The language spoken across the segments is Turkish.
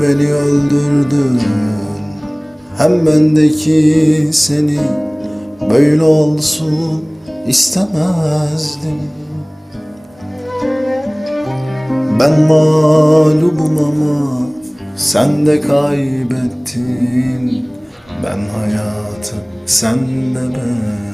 beni öldürdün Hem bendeki seni Böyle olsun istemezdim. Ben mağlubum ama Sen de kaybettin. Ben hayatı sen de beni.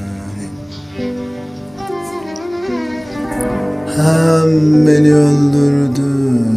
Hem beni öldürdün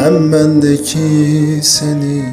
Hem bendeki seni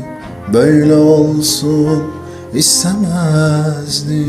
Böyle olsun istemezdim.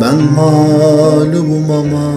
Ben mağlubum ama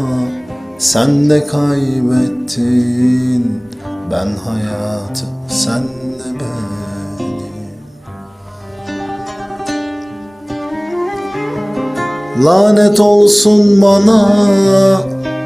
Sen de kaybettin. Ben hayatı sen de beni Lanet olsun bana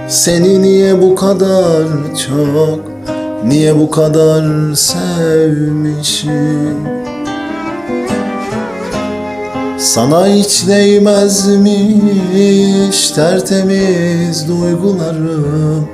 Seni niye bu kadar çok Niye bu kadar sevmişim? Sana hiç değmezmiş Tertemiz duygularım.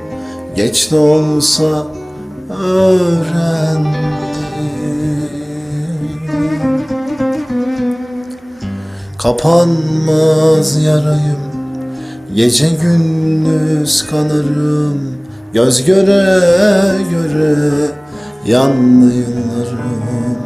Geç de olsa öğrendim. Kapanmaz yarayım Gece gündüz kanarım Göz göre göre yandı yıllarım.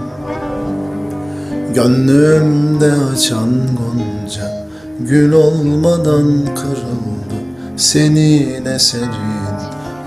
Gönlümde açan gonca Gül olmadan kırıldı. Senin eserin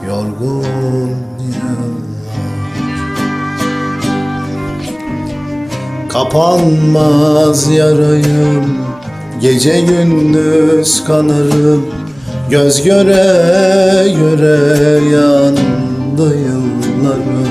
yorgun yıllar. Kapanmaz yarayım Gece gündüz kanarım Göz göre göre yandı yıllarım.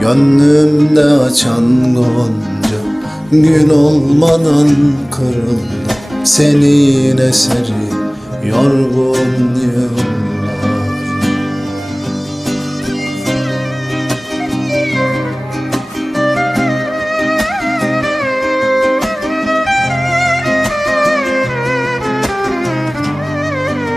Gönlümde açan gonca Gül olmadan kırıldı. Senin eseri yorgun yıllar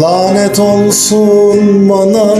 Lanet olsun bana.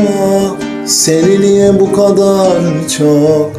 Seni niye bu kadar çok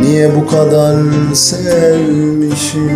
Niye bu kadar sevmişim?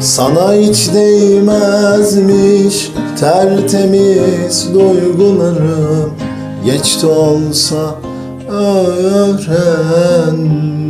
Sana hiç değmezmiş Tertemiz duygularım. Geç de olsa öğrendim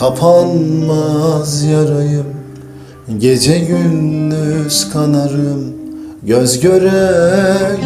Kapanmaz yarayım. Gece gündüz kanarım. Göz göre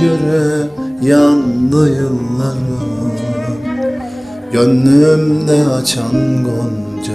göre yandı yıllarım. Gönlümde açan gonca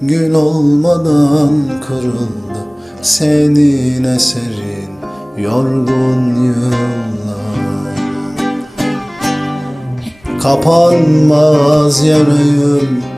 Gül olmadan kırıldı. Senin eserin yorgun yıllar Kapanmaz yarayım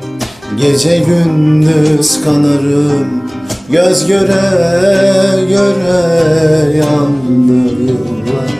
Gece gündüz kanarım Göz göre göre yandı yıllarım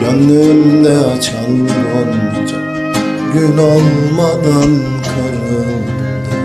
Gönlümde açan gonca Gül olmadan kırıldı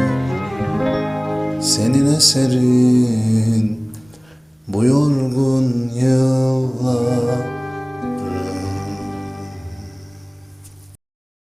Senin eserin